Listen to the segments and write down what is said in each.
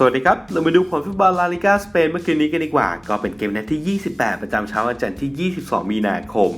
สวัสดีครับ เรามาดูผลฟุตบอลลาลิกาสเปนเมื่อคืนนี้กันดีกว่า ก็เป็นเกมนัดที่ 28 ประจำเช้าวันจันทร์ที่ 22 มีนาคม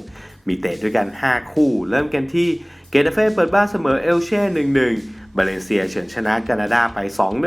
มีเตะด้วยกัน 5 คู่ เริ่มกันที่เกตาเฟ่เปิดบ้านเสมอเอลเช่1-1 บาเลนเซียเฉือนชนะแคนาดาไป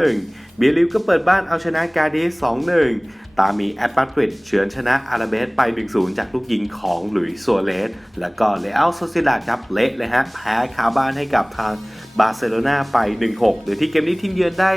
2-1 เบียริวก็เปิดบ้านเอาชนะกาดิส2-1 ตามีแอตมาดริดเฉือนชนะอาราเบสไป 1-0 จากลูกยิงของหลุยส์ซัวเรสแล้วก็เลอัลโซซิดาครับเละเลยฮะแพ้คาบ้านให้กับทางบาร์เซโลนาไป 1-6โดยที่เกมนี้ทีมเยือนได้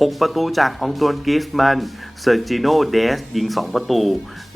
6 ประตูจากองตวนกิสมันเซอร์จิโนเดสยิง 2 ประตู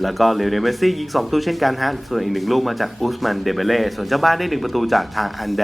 แล้วก็เลโอเนลเมสซี่ยิง 2 ประตูเช่นกันฮะ ส่วนอีกหนึ่งลูกมาจากอุสมันเดเบเล่ส่วนเจ้าบ้านได้ 1 ประตูจากทางอันเด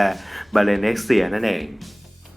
บาเลเน็กเซียนั่นเอง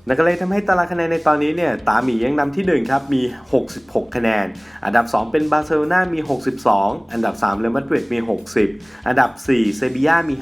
นั่นก็เลยทำให้ตารางคะแนนในตอนนี้เนี่ยตาหมียังนำที่ 1 ครับ มี 66 คะแนน อันดับ 2 เป็นบาร์เซโลนามี 62 อันดับ 3 เรอัลมาดริดมี 60 อันดับ 4 เซบีย่ามี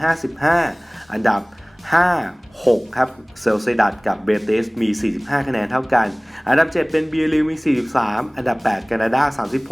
55 อันดับ 5 6 ครับเซลซีดัดกับเบเตสมี 45 คะแนนเท่ากัน อันดับ 7 เป็นเบียริวมี 43 อันดับ 8 แคนาดา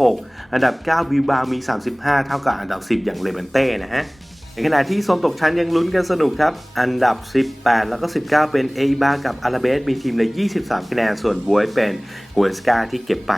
36 อันดับ 9 บิวบาวมี 35 เท่ากับอันดับ 10 อย่างเลเบนเต้นะฮะในขณะที่โซนตกชั้นยังลุ้นกันสนุกครับ อันดับ 18 แล้วก็ 19 เป็นเอบากับอาราเบสมีทีมละ 23 คะแนน ส่วนบวยเป็นหัวสกาที่เก็บไป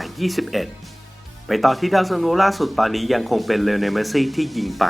21 ไปต่อที่ดาวซันโวล่าสุดตอนนี้ยังคงเป็นเลโอเนลเมสซี่ที่ยิงไป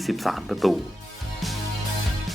23 ประตู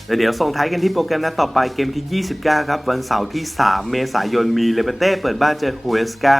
แล้วเดี๋ยวส่งท้ายกันที่โปรแกรมนัดต่อไปเกมที่ 29 ครับ วันเสาร์ที่ 3 เมษายนมีเลเบเต้เปิดบ้านเจอฮูเอสกา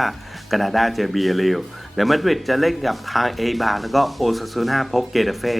แคนาดาเจอเบียริลและมาดริดจะเล่นกับทางเอบาแล้วก็โอซาซูนาพบเกเดเฟ่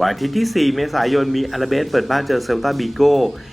วันอาทิตย์ที่ 4 เมษายนมีอาราเบสเปิดบ้านเจอเซลตาบิโก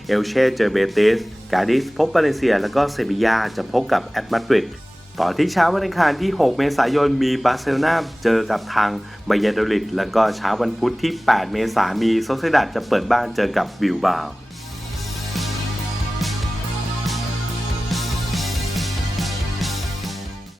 เอลเช่เจอเบติส กาดิสพบบาเลเซีย แล้วก็เซบียาจะพบกับแอตมาดริด ต่อที่เช้าวันอังคารที่ 6 เมษายนมีบาร์เซโลนาเจอกับทางบายาโดลิดแล้วก็เช้าวันพุธที่ 8 เมษายนมีโซเซดัดจะเปิดบ้านเจอกับบิลบาว